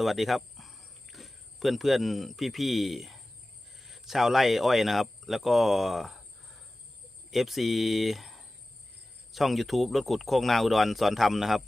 สวัสดีครับ เพื่อนเพื่อนพี่พี่ชาวไร่อ้อยนะครับ แล้วก็ FC ช่อง YouTube รถขุดโคกนาอุดรสอนทำนะครับ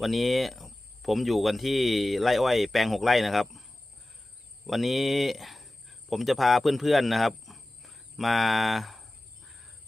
วันนี้ผมอยู่กันที่ไร่อ้อยแปลงหกไร่นะครับ วันนี้ผมจะพาเพื่อนๆนะครับ มา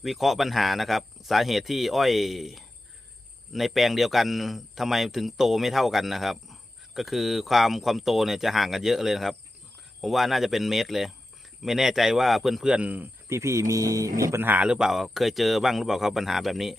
วิเคราะห์ปัญหานะครับ สาเหตุที่อ้อยในแปลงเดียวกันทำไมถึงโตไม่เท่ากันนะครับ ก็คือความความโตเนี่ยจะห่างกันเยอะเลยนะครับ ผมว่าน่าจะเป็นเมตรเลย ไม่แน่ใจว่าเพื่อนๆพี่ๆมีมีปัญหาหรือเปล่า เคยเจอบ้างหรือเปล่าครับปัญหาแบบนี้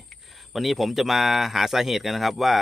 วันนี้ผมจะมาหาสาเหตุกันนะครับว่า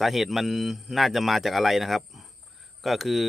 สาเหตุมันน่าจะมาจากอะไรนะครับ ก็คือ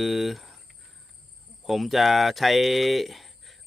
ผมจะใช้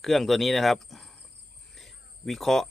เครื่องตัวนี้นะครับ วิเคราะห์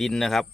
ดินนะครับ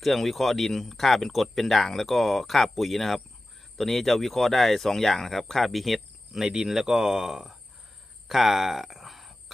เครื่องวิเคราะห์ดินค่าเป็นกรดเป็นด่าง แล้วก็ค่าปุ๋ยนะครับ ตัวนี้จะวิเคราะห์ได้สองอย่างนะครับ ค่า pH ในดินแล้วก็ค่า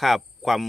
ค่าความ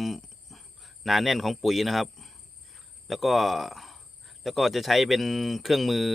หนาแน่นของปุ๋ยนะครับ แล้วก็แล้วก็จะใช้เป็นเครื่องมือ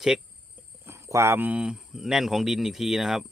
เช็คความแน่นของดินอีกทีนะครับ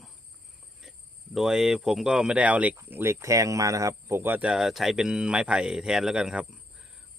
โดยผมก็ไม่ได้เอาเหล็กเหล็กแทงมานะครับ ผมก็จะใช้เป็นไม้ไผ่แทนแล้วกันครับ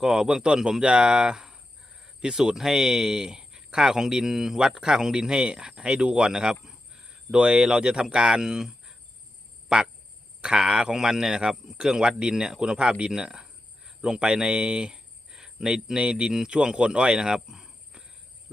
ก็เบื้องต้นผมจะพิสูจน์ให้ ค่าของดินวัดค่าของดินให้ให้ดูก่อนนะครับ โดยเราจะทำการปักขาของมันเนี่ยนะครับ เครื่องวัดดินเนี่ยคุณภาพดินเนี่ยลงไปในในในดินช่วงโคนอ้อยนะครับ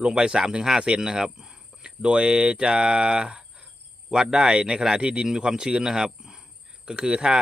ลงไปสามถึงห้าเซนนะครับ โดยจะวัดได้ในขณะที่ดินมีความชื้นนะครับ ก็คือถ้า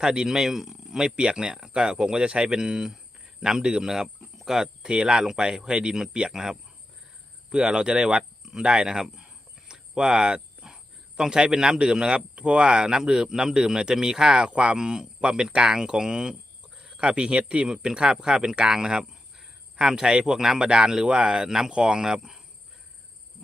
ถ้าดินไม่ไม่เปียกเนี่ย ก็ผมก็จะใช้เป็นน้ำดื่มนะครับ ก็เทราดลงไปให้ดินมันเปียกนะครับ เพื่อเราจะได้วัดได้นะครับ ว่าต้องใช้เป็นน้ำดื่มนะครับ เพราะว่าน้ำดื่มน้ำดื่มเนี่ยจะมีค่าความความเป็นกลางของค่า pH ที่เป็นค่าค่าเป็นกลางนะครับ ห้ามใช้พวกน้ำบาดาลหรือว่าน้ำคลองนะครับ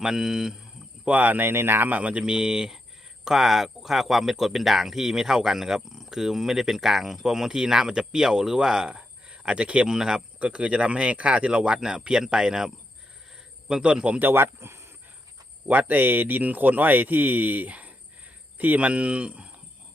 มันเพราะว่าในในน้ำอะ มันจะมีค่าค่าความเป็นกรดเป็นด่างที่ไม่เท่ากันนะครับ คือไม่ได้เป็นกลางเพราะบางทีน้ำมันจะเปรี้ยวหรือว่าอาจจะเค็มนะครับ ก็คือจะทำให้ค่าที่เราวัดเนี่ยเพี้ยนไปนะครับ เบื้องต้นผมจะวัด วัดไอ้ดินโคนอ้อยที่ที่มัน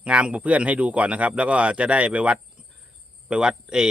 งามกว่าเพื่อนให้ดูก่อนนะครับ แล้วก็จะได้ไปวัดไปวัดไอ้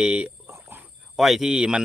อ้อยที่มัน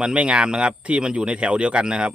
มันไม่งามนะครับ ที่มันอยู่ในแถวเดียวกันนะครับ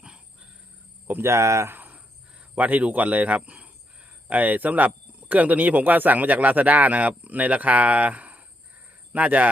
ผมจะวัดให้ดูก่อนเลยครับ ไอ้สำหรับเครื่องตัวนี้ผมก็สั่งมาจากลาซาด้านะครับ ในราคาน่าจะ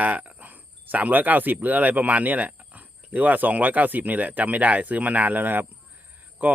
สามร้อยเก้าสิบหรืออะไรประมาณนี้แหละ หรือว่าสองร้อยเก้าสิบนี่แหละจำไม่ได้ซื้อมานานแล้วนะครับ ก็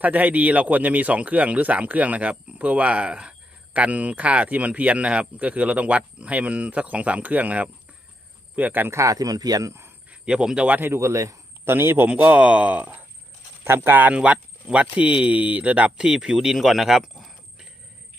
ถ้าจะให้ดีเราควรจะมีสองเครื่องหรือสามเครื่องนะครับ เพื่อว่ากันค่าที่มันเพี้ยนนะครับ ก็คือเราต้องวัดให้มันสักของสามเครื่องนะครับ เพื่อกันค่าที่มันเพี้ยน เดี๋ยวผมจะวัดให้ดูกันเลย ตอนนี้ผมก็ทำการวัดวัดที่ระดับที่ผิวดินก่อนนะครับ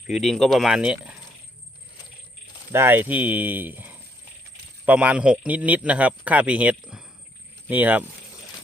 ผิวดินก็ประมาณนี้ ได้ที่ประมาณหกนิดๆนะครับ ค่า pH นี่ครับ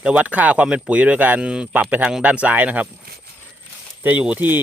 จะวัดค่าความเป็นปุ๋ยโดยการปรับไปทางด้านซ้ายนะครับ จะอยู่ที่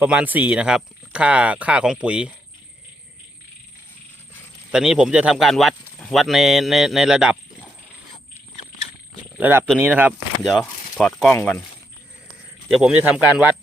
ประมาณสี่นะครับ ค่าค่าของปุ๋ย ตอนนี้ผมจะทำการวัดวัดในในในระดับ ระดับตัวนี้นะครับ เดี๋ยวถอดกล้องก่อน เดี๋ยวผมจะทำการวัด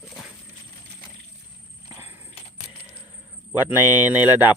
วัดในในระดับ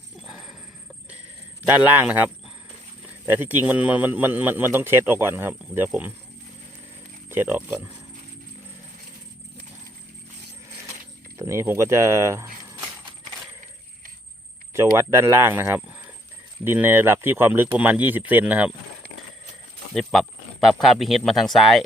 ด้านล่างนะครับ แต่ที่จริงมันมันมันมันมันมันต้องเช็ดออกก่อนครับ เดี๋ยวผม เช็ดออกก่อนตัวนี้ผมก็จะ จะวัดด้านล่างนะครับ ดินในระดับที่ความลึกประมาณยี่สิบเซนนะครับ ได้ปรับปรับค่า pH มาทางซ้าย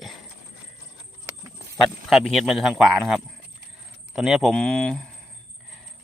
วัดค่า pH มาทางขวานะครับ ตอนนี้ผม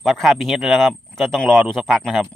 วัดค่า pH แล้วครับ ก็ต้องรอดูสักพักนะครับ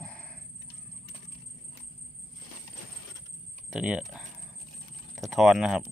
ตัวนี้สะท้อนนะครับ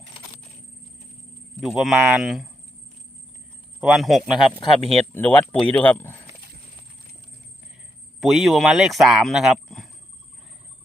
อยู่ประมาณ ประมาณหกนะครับค่า pH เดี๋ยววัดปุ๋ยดูครับ ปุ๋ยอยู่ประมาณเลขสามนะครับ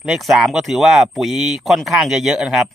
เลขสามก็ถือว่าปุ๋ยค่อนข้างจะเยอะนะครับ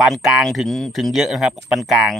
ปานกลางถึงถึงเยอะนะครับปานกลาง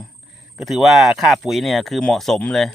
ก็ถือว่าค่าปุ๋ยเนี่ยคือเหมาะสมเลย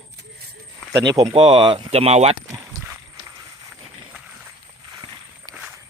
ตอนนี้ผมก็จะมาวัด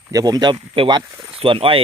เดี๋ยวผมจะไปวัดส่วนอ้อย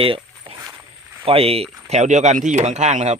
อ้อยแถวเดียวกันที่อยู่ข้างๆนะครับ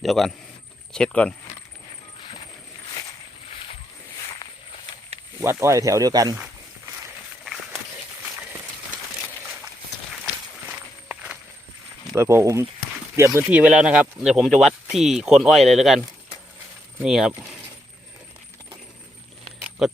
เดี๋ยวก่อน เช็ดก่อน วัดอ้อยแถวเดียวกันโดยผมเตรียมพื้นที่ไว้แล้วนะครับ เดี๋ยวผมจะวัดที่คนอ้อยเลยแล้วกัน นี่ครับ ก็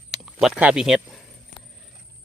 วัดค่าพีเฮด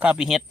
ค่าพีเฮด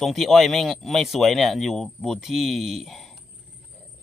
ตรงที่อ้อยไม่ไม่สวยเนี่ย อยู่บูทที่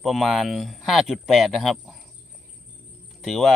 ประมาณห้าจุดแปดนะครับ ถือว่า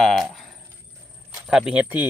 ค่าพีเฮดที่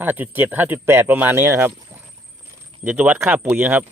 ห้าจุดเจ็ดห้าจุดแปดประมาณนี้นะครับ เดี๋ยวจะวัดค่าปุ๋ยนะครับ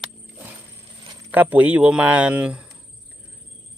ค่าปุ๋ยอยู่ประมาณ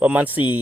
ประมาณสี่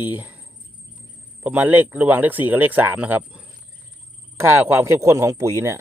ประมาณเลขระหว่างเลขสี่กับเลขสามนะครับ ค่าความเข้มข้นของปุ๋ยเนี่ย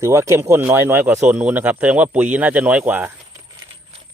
ถือว่าเข้มข้นน้อยน้อยกว่าโซนนู้นนะครับแสดงว่าปุ๋ยน่าจะน้อยกว่า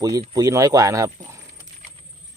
ปุ๋ยปุ๋ยน้อยกว่านะครับ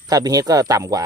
ค่าพีเฮก็ต่ำกว่า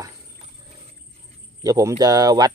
เดี๋ยวผมจะวัด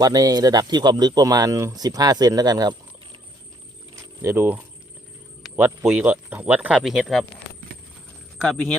วัดในระดับที่ความลึกประมาณสิบห้าเซนแล้วกันครับ เดี๋ยวดู วัดปุ๋ยก็วัดค่าพีเฮครับ ค่าพีเฮ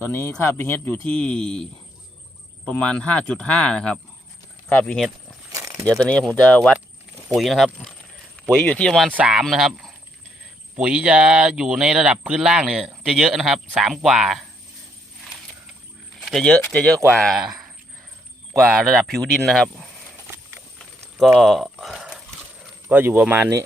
ตอนนี้ค่าพีเฮอยู่ที่ประมาณห้าจุดห้านะครับ ค่าพีเฮเดี๋ยวตอนนี้ผมจะวัดปุ๋ยนะครับ ปุ๋ยอยู่ที่ประมาณสามนะครับ ปุ๋ยจะอยู่ในระดับพื้นล่างเนี่ย จะเยอะนะครับสามกว่า จะเยอะจะเยอะกว่า กว่าระดับผิวดินนะครับ ก็ ก็อยู่ประมาณนี้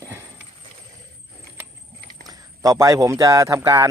ต่อไปผมจะทำการ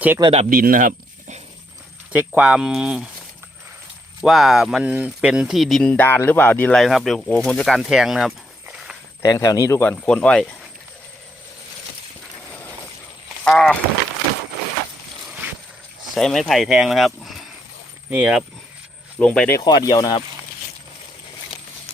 เช็คระดับดินนะครับ เช็คความ ว่ามันเป็นที่ดินดานหรือเปล่าดินอะไรนะครับเดี๋ยวโอ้ผมจะการแทงนะครับ แทงแถวนี้ดูก่อนโคนอ้อยอใช้ไม้ไผ่แทงนะครับ นี่ครับ ลงไปได้ข้อเดียวนะครับ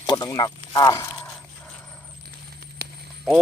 กดหนักๆอ่าโอ้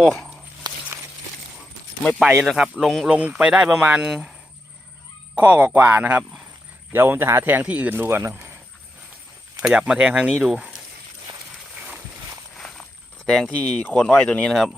ไม่ไปนะครับ ลงลงไปได้ประมาณข้อกว่าๆนะครับ เดี๋ยวผมจะหาแทงที่อื่นดูก่อนนะ ยับมาแทงทางนี้ดู แทงที่โคนอ้อยตัวนี้นะครับ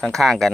ข้างๆกัน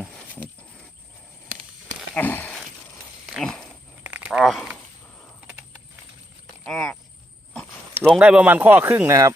ลงได้ประมาณข้อครึ่งนะครับ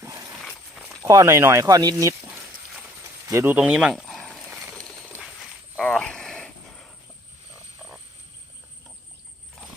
ข้อหน่อยๆ ข้อนิดๆ เดี๋ยวดูตรงนี้มั่ง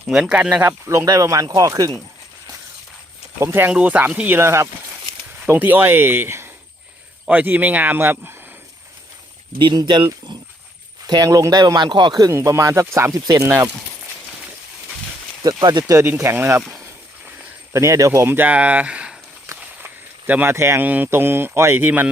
เหมือนกันนะครับ ลงได้ประมาณข้อครึ่ง ผมแทงดูสามที่แล้วครับ ตรงที่อ้อย อ้อยที่ไม่งามครับ ดินจะแทงลงได้ประมาณข้อครึ่งประมาณสักสามสิบเซนนะครับจะก็จะเจอดินแข็งนะครับ ตอนนี้เดี๋ยวผมจะ จะมาแทงตรงอ้อยที่มัน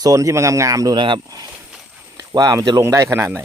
โซนที่มันงามๆดูนะครับ ว่ามันจะลงได้ขนาดไหน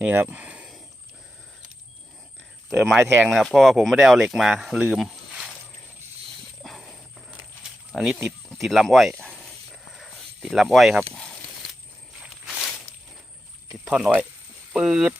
นี่ครับเจอไม้แทงนะครับ เพราะว่าผมไม่ได้เอาเหล็กมาลืม อันนี้ติดติดลำอ้อย ติดลำอ้อยครับ ติดท่อนอ้อยปืด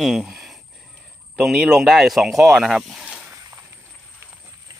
อืมตรงนี้ลงได้สองข้อนะครับ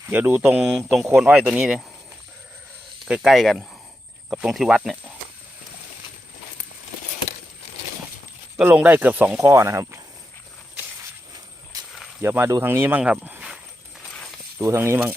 เดี๋ยวดูตรงตรงโคนอ้อยตัวนี้เลยใกล้ๆกัน กับตรงที่วัดเนี่ย ก็ลงได้เกือบสองข้อนะครับ เดี๋ยวมาดูทางนี้มั่งครับ ดูทางนี้มั่ง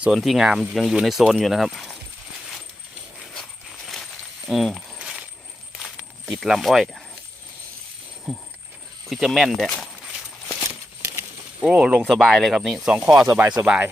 โซนที่งามยังอยู่ในโซนอยู่นะครับ อืมติดลำอ้อย คือจะแม่นแท้โอ้ ลงสบายเลยครับนี่สองข้อสบายสบาย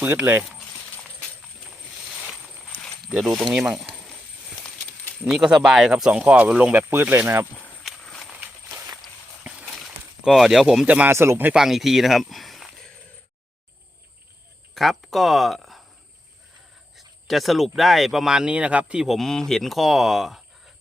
ปื๊ดเลย เดี๋ยวดูตรงนี้มั่งนี่ก็สบายครับสองข้อลงแบบปื๊ดเลยนะครับ ก็เดี๋ยวผมจะมาสรุปให้ฟังอีกทีนะครับ ครับก็จะสรุปได้ประมาณนี้นะครับ ที่ผมเห็นข้อ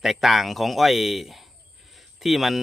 แตกต่างของอ้อยที่มัน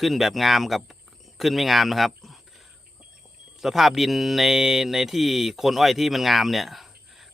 ขึ้นแบบงามกับขึ้นไม่งามนะครับ สภาพดินในในที่คนอ้อยที่มันงามเนี่ย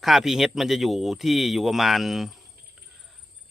ค่า pH มันจะอยู่ที่อยู่ประมาณ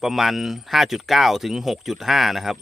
ประมาณห้าจุดเก้าถึงหกจุดห้านะครับ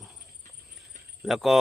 แล้วก็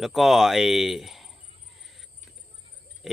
แล้วก็ไอ อ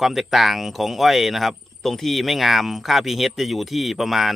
ความแตกต่างของอ้อยนะครับ ตรงที่ไม่งามค่า pH จะอยู่ที่ประมาณ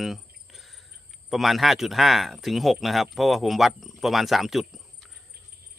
ประมาณห้าจุดห้าถึงหกนะครับ เพราะว่าผมวัดประมาณสามจุด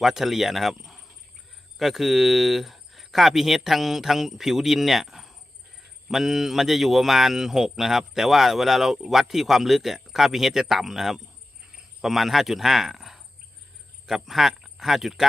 วัดเฉลี่ยนะครับ ก็คือค่า pH ทางทางผิวดินเนี่ย มันมันจะอยู่ประมาณหกนะครับ แต่ว่าเวลาเราวัดที่ความลึกอะค่า pH จะต่ำนะครับ ประมาณห้าจุดห้ากับห้าห้าจุดเ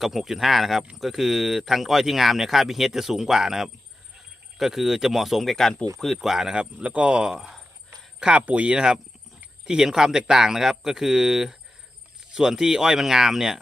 กับหกจุดห้านะครับ ก็คือทางอ้อยที่งามเนี่ยค่า pH จะสูงกว่านะครับ ก็คือจะเหมาะสมกับการปลูกพืชกว่านะครับ แล้วก็ค่าปุ๋ยนะครับ ที่เห็นความแตกต่างนะครับ ก็คือส่วนที่อ้อยมันงามเนี่ย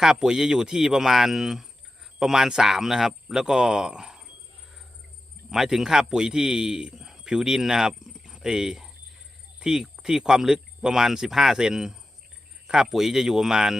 ค่าปุ๋ยจะอยู่ที่ประมาณประมาณสามนะครับ แล้วก็ หมายถึงค่าปุ๋ยที่ผิวดินนะครับเอยที่ที่ความลึกประมาณสิบห้าเซนค่าปุ๋ยจะอยู่ประมาณ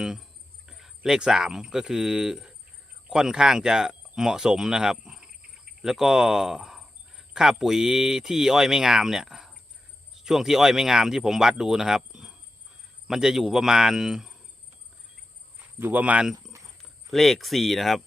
เลขสามก็คือค่อนข้างจะเหมาะสมนะครับ แล้วก็ค่าปุ๋ยที่อ้อยไม่งามเนี่ย ช่วงที่อ้อยไม่งามที่ผมวัดดูนะครับ มันจะอยู่ประมาณ อยู่ประมาณเลขสี่นะครับ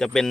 จะเป็น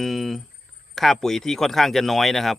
ค่าปุ๋ยที่ค่อนข้างจะน้อยนะครับ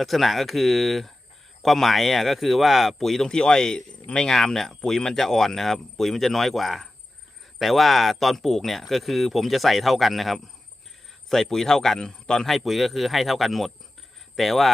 ลักษณะก็คือความหมายอะก็คือว่าปุ๋ยตรงที่อ้อยไม่งามเนี่ย ปุ๋ยมันจะอ่อนนะครับ ปุ๋ยมันจะน้อยกว่า แต่ว่าตอนปลูกเนี่ยก็คือผมจะใส่เท่ากันนะครับ ใส่ปุ๋ยเท่ากัน ตอนให้ปุ๋ยก็คือให้เท่ากันหมด แต่ว่า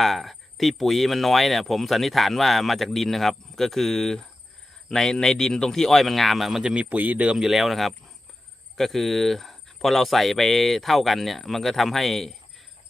ที่ปุ๋ยมันน้อยเนี่ย ผมสันนิษฐานว่ามาจากดินนะครับ ก็คือในในดินตรงที่อ้อยมันงามอะมันจะมีปุ๋ยเดิมอยู่แล้วนะครับ ก็คือพอเราใส่ไปเท่ากันเนี่ย มันก็ทำให้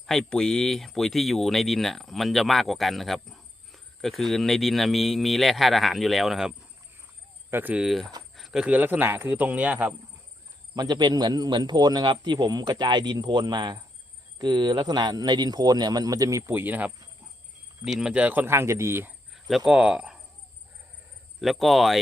ให้ปุ๋ยปุ๋ยที่อยู่ในดินอะ มันจะมากกว่ากันนะครับ ก็คือในดินมีมีแร่ธาตุอาหารอยู่แล้วนะครับ ก็คือ ก็คือลักษณะคือตรงเนี้ยครับ มันจะเป็นเหมือนเหมือนโพนนะครับ ที่ผมกระจายดินโพนมา คือลักษณะในดินโพนเนี่ยมันมันจะมีปุ๋ยนะครับ ดินมันจะค่อนข้างจะดี แล้วก็ แล้วก็ไอ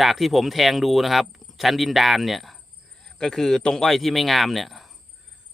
จากที่ผมแทงดูนะครับ ชั้นดินดานเนี่ย ก็คือตรงอ้อยที่ไม่งามเนี่ย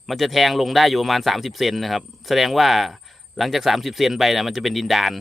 มันจะแทงลงได้อยู่ประมาณสามสิบเซนนะครับ แสดงว่าหลังจากสามสิบเซนไปเนี่ยมันจะเป็นดินดาน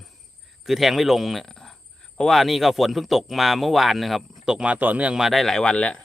คือแทงไม่ลงเนี่ย เพราะว่านี่ก็ฝนเพิ่งตกมาเมื่อวานนะครับ ตกมาต่อเนื่องมาได้หลายวันแล้ว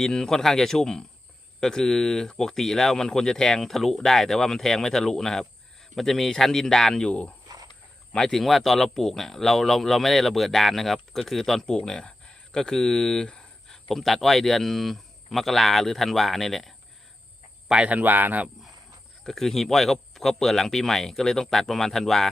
ดินค่อนข้างจะชุ่ม ก็คือปกติแล้วมันควรจะแทงทะลุได้ แต่ว่ามันแทงไม่ทะลุนะครับ มันจะมีชั้นดินดานอยู่ หมายถึงว่าตอนเราปลูกเนี่ยเราเราเราไม่ได้ระเบิดดานนะครับ ก็คือตอนปลูกเนี่ย ก็คือผมตัดอ้อยเดือนมกราหรือธันวาเนี่ยแหละปลายธันวานะครับ ก็คือหีบอ้อยเขาเขาเปิดหลังปีใหม่ ก็เลยต้องตัดประมาณธันวา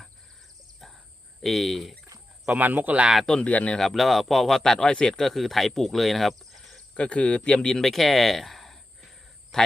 เอ ประมาณมกราต้นเดือนเนี่ยครับ แล้วพอพอตัดอ้อยเสร็จก็คือไถปลูกเลยนะครับ ก็คือเตรียมดินไปแค่ ไถ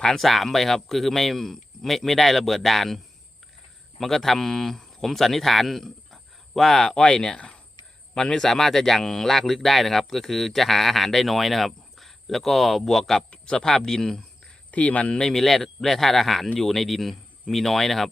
ผ่านสามไปครับ ก็คือไม่ไม่ไม่ได้ระเบิดดาน มันก็ทำผมสันนิษฐานว่าอ้อยเนี่ย มันไม่สามารถจะยังลากลึกได้นะครับ ก็คือจะหาอาหารได้น้อยนะครับ แล้วก็บวกกับสภาพดินที่มันไม่มีแร่แร่ธาตุอาหารอยู่ในดินมีน้อยนะครับ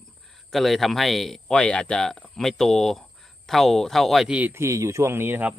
ก็เลยทำให้อ้อยอาจจะไม่โต เท่าเท่าอ้อยที่ที่อยู่ช่วงนี้นะครับ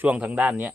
ช่วงทางด้านเนี้ย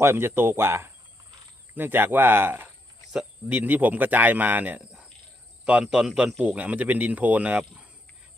อ้อยมันจะโตกว่า เนื่องจากว่าดินที่ผมกระจายมาเนี่ย ตอนตอนตอนปลูกเนี่ยมันจะเป็นดินโพนนะครับ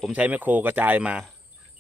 ผมใช้แมคโครกระจายมา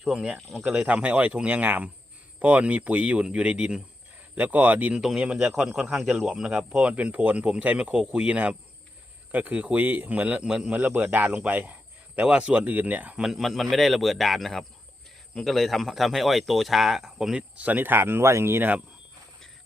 ช่วงเนี้ย มันก็เลยทำให้อ้อยทงเนี้ยงาม เพราะมันมีปุ๋ยอยู่อยู่ในดิน แล้วก็ดินตรงนี้มันจะค่อนค่อนข้างจะหลวมนะครับ เพราะมันเป็นโพนผมใช้แมคโครคุยนะครับ ก็คือคุยเหมือนเหมือนเหมือนระเบิดดานลงไป แต่ว่าส่วนอื่นเนี่ยมันมันมันไม่ได้ระเบิดดานนะครับ มันก็เลยทำทำให้อ้อยโตช้า ผมนิสันนิษฐานว่าอย่างนี้นะครับ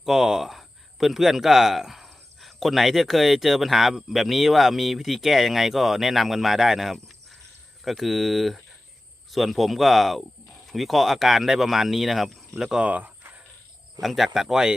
ก็เพื่อนๆก็ คนไหนที่เคยเจอปัญหาแบบนี้ว่ามีวิธีแก้ยังไงก็แนะนำกันมาได้นะครับ ก็คือส่วนผมก็วิเคราะห์อาการได้ประมาณนี้นะครับ แล้วก็หลังจากตัดอ้อย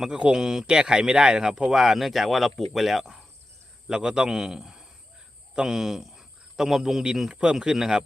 มันก็คงแก้ไขไม่ได้นะครับ เพราะว่าเนื่องจากว่าเราปลูกไปแล้ว เราก็ต้องต้องต้องบำรุงดินเพิ่มขึ้นนะครับ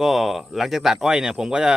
ก็หลังจากตัดอ้อยเนี่ย ผมก็จะ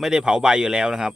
ไม่ได้เผาใบอยู่แล้วนะครับ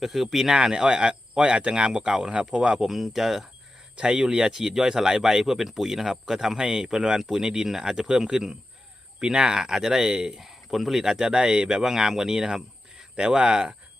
ก็คือปีหน้าเนี่ยอ้อยอ้อยอาจจะงามกว่าเก่านะครับ เพราะว่าผมจะใช้ยูเรียฉีดย่อยสลายใบเพื่อเป็นปุ๋ยนะครับ ก็ทำให้ปริมาณปุ๋ยในดินอาจจะเพิ่มขึ้น ปีหน้าอาจจะได้ผลผลิตอาจจะได้แบบว่างามกว่านี้นะครับ แต่ว่า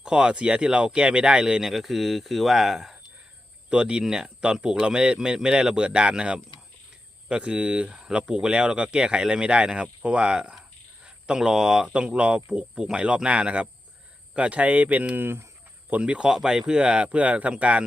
ข้อเสียที่เราแก้ไม่ได้เลยเนี่ยก็คือคือว่าตัวดินเนี่ยตอนปลูกเราไม่ได้ไม่ไม่ได้ระเบิดดานนะครับ ก็คือเราปลูกไปแล้วเราก็แก้ไขอะไรไม่ได้นะครับ เพราะว่า ต้องรอต้องรอปลูกปลูกใหม่รอบหน้านะครับ ก็ใช้เป็นผลวิเคราะห์ไปเพื่อเพื่อทำการ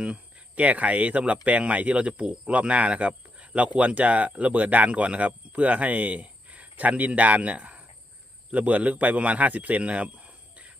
แก้ไขสำหรับแปลงใหม่ที่เราจะปลูกรอบหน้านะครับ เราควรจะระเบิดดานก่อนนะครับ เพื่อให้ชั้นดินดานเนี่ยระเบิดลึกไปประมาณห้าสิบเซนนะครับ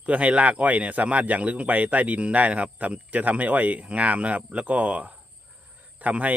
เพื่อให้รากอ้อยเนี่ย สามารถหยั่งลึกลงไปใต้ดินได้นะครับทำจะทำให้อ้อยงามนะครับ แล้วก็ทำให้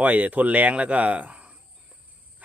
อ้อยทนแรงแล้วก็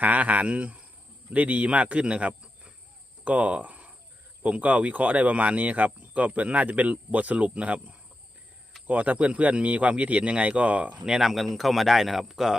หาอาหารได้ดีมากขึ้นนะครับ ก็ผมก็วิเคราะห์ได้ประมาณนี้ครับ ก็น่าจะเป็นบทสรุปนะครับ ก็ถ้าเพื่อนๆมีความคิดเห็นยังไง ก็แนะนำกันเข้ามาได้นะครับ ก็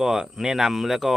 ก็แนะนำแล้วก็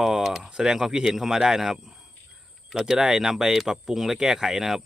แสดงความคิดเห็นเข้ามาได้นะครับ เราจะได้นำไปปรับปรุงและแก้ไขนะครับ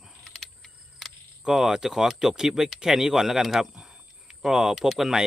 ก็จะขอจบคลิปไว้แค่นี้ก่อนแล้วกันครับ ก็พบกันใหม่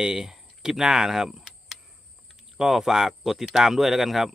คลิปหน้านะครับ ก็ฝากกดติดตามด้วยแล้วกันครับ